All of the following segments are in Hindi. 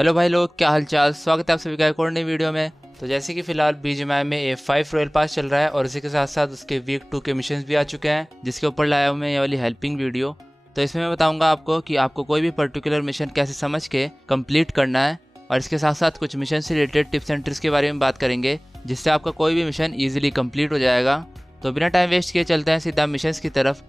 हेलो भाई लोग, क्या हालचाल? स्वागत है आप सभी का एक और नई वीडियो में। तो जैसे कि फ़िलहाल बीजीएमआई में ए फाइव रॉयल पास चल रहा है और इसी के साथ साथ उसके वीक टू के मिशन भी आ चुके हैं, जिसके ऊपर लाया हूँ मैं ये वाली हेल्पिंग वीडियो तो इसमें मैं बताऊँगा आपको कि आपको कोई भी पर्टिकुलर मिशन कैसे समझ के कंप्लीट करना है और इसके साथ साथ कुछ मिशन से रिलेटेड टिप्स एंड ट्रिक्स के बारे में बात करेंगे, जिससे आपका कोई भी मिशन ईजिली कंप्लीट हो जाएगा। तो बिना टाइम वेस्ट किए चलते हैं सीधा मिशन की तरफ़।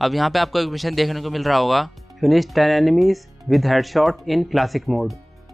अब यहाँ पे आपको एक मिशन देखने को मिल रहा होगा। Finish ten enemies with headshot in classic mode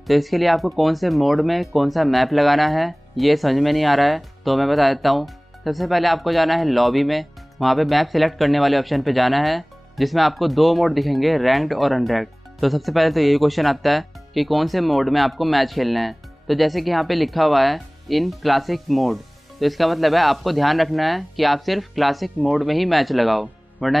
तो इसके लिए आपको कौन से मोड में कौन सा मैप लगाना है, ये समझ में नहीं आ रहा है तो मैं बता देता हूँ। सबसे पहले आपको जाना है लॉबी में। वहाँ पे मैप सेलेक्ट करने वाले ऑप्शन पे जाना है, जिसमें आपको दो मोड दिखेंगे रैंक्ड और अनरैंक्ड तो सबसे पहले तो यही क्वेश्चन आता है कि कौन से मोड में आपको मैच खेलना है। तो जैसे कि यहाँ पे लिखा हुआ है इन क्लासिक मोड तो इसका मतलब है आपको ध्यान रखना है कि आप सिर्फ़ क्लासिक मोड में ही मैच लगाओ, वरना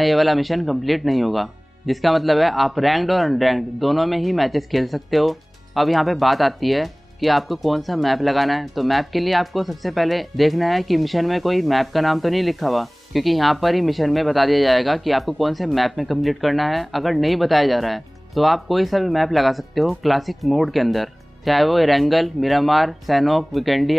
ये वाला मिशन कंप्लीट नहीं होगा। जिसका मतलब है आप रैंक्ड और अनरैंक्ड दोनों में ही मैचेस खेल सकते हो अब यहाँ पे बात आती है कि आपको कौन सा मैप लगाना है। तो मैप के लिए आपको सबसे पहले देखना है कि मिशन में कोई मैप का नाम तो नहीं लिखा हुआ, क्योंकि यहाँ पर ही मिशन में बता दिया जाएगा कि आपको कौन से मैप में कंप्लीट करना है। अगर नहीं बताया जा रहा है तो आप कोई सा भी मैप लगा सकते हो क्लासिक मोड के अंदर, चाहे वो रेंगल मिरामार सैनोक विकेंडी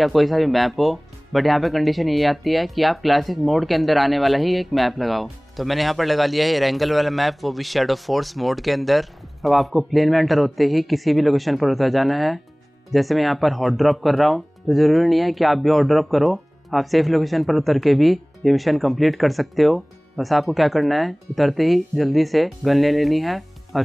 या कोई सा भी मैप हो। बट यहाँ पे कंडीशन ये आती है कि आप क्लासिक मोड के अंदर आने वाला ही एक मैप लगाओ। तो मैंने यहाँ पर लगा लिया है रेंगल वाला मैप वो भी शेडो फोर्स मोड के अंदर। अब आपको प्लेन में एंटर होते ही किसी भी लोकेशन पर उतर जाना है। जैसे मैं यहाँ पर हॉट ड्रॉप कर रहा हूँ तो ज़रूरी नहीं है कि आप भी हॉट ड्रॉप करो। आप सेफ़ लोकेशन पर उतर के भी ये मिशन कंप्लीट कर सकते हो। बस आपको क्या करना है, उतरते ही जल्दी से गन ले लेनी है और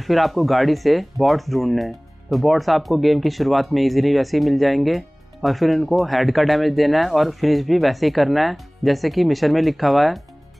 फिर आपको गाड़ी से बॉट्स ढूँढने हैं। तो बॉट्स आपको गेम की शुरुआत में इजीली वैसे ही मिल जाएँगे और फिर इनको हेड का डैमेज देना है और फिनिश भी वैसे ही करना है, जैसे कि मिशन में लिखा हुआ है।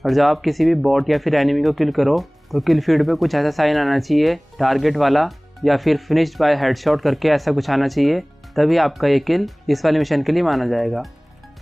और जब आप किसी भी बॉट या फिर एनिमी को किल करो तो किल फ़ीड पे कुछ ऐसा साइन आना चाहिए टारगेट वाला, या फिर फिनिश्ड बाय हेडशॉट करके ऐसा कुछ आना चाहिए, तभी आपका ये किल इस वाले मिशन के लिए माना जाएगा।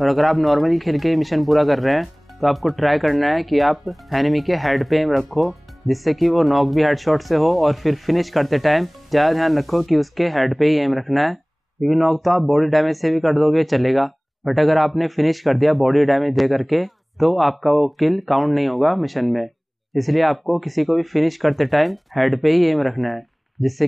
और अगर आप नॉर्मली खेल के मिशन पूरा कर रहे हैं तो आपको ट्राई करना है कि आप एनिमी के हेड पे एम रखो, जिससे कि वो नॉक भी हेडशॉट से हो और फिर फिनिश करते टाइम ज़्यादा ध्यान रखो कि उसके हेड पे ही एम रखना है। क्योंकि नॉक तो आप बॉडी डैमेज से भी कर दोगे, चलेगा। बट अगर आपने फिनिश कर दिया बॉडी डैमेज दे करके तो आपका वो किल काउंट नहीं होगा मिशन में। इसलिए आपको किसी को भी फिनिश करते टाइम हेड पे ही एम रखना है, जिससे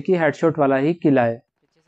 कि हेडशॉट वाला ही किल आए।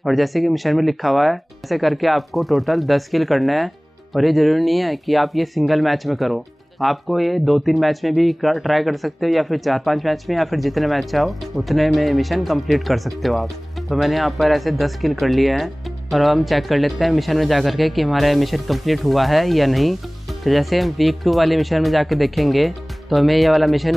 और जैसे कि मिशन में लिखा हुआ है, ऐसे करके आपको टोटल दस किल करना है। और ये ज़रूरी नहीं है कि आप ये सिंगल मैच में करो। आपको ये दो तीन मैच में भी ट्राई कर सकते हो, या फिर चार पाँच मैच में, या फिर जितने मैच चाहो उतने में मिशन कंप्लीट कर सकते हो आप। तो मैंने यहाँ पर ऐसे दस किल कर लिए हैं। और हम चेक कर लेते हैं मिशन में जा करके कि हमारा मिशन कंप्लीट हुआ है या नहीं। तो जैसे हम वीक टू वाले मिशन में जाके देखेंगे तो हमें ये वाला मिशन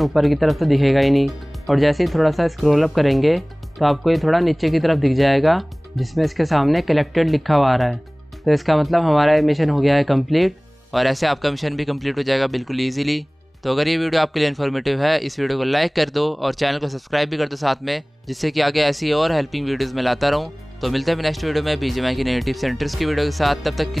ऊपर की तरफ़ तो दिखेगा ही नहीं। और जैसे ही थोड़ा सा स्क्रोल अप करेंगे तो आपको ये थोड़ा नीचे की तरफ़ दिख जाएगा, जिसमें इसके सामने कलेक्टेड लिखा हुआ आ रहा है। तो इसका मतलब हमारा मिशन हो गया है कंप्लीट और ऐसे आपका मिशन भी कंप्लीट हो जाएगा बिल्कुल ईजिली तो अगर ये वीडियो आपके लिए इन्फॉर्मेटिव है, इस वीडियो को लाइक कर दो और चैनल को सब्सक्राइब भी कर दो साथ में, जिससे कि आगे ऐसी और हेल्पिंग वीडियोज़ में लाता रहूँ। तो मिलते हैं नेक्स्ट वीडियो में बीजेमआई की एंड ट्रिक्स की वीडियो के साथ। तब तक के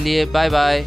लिए बाय बाय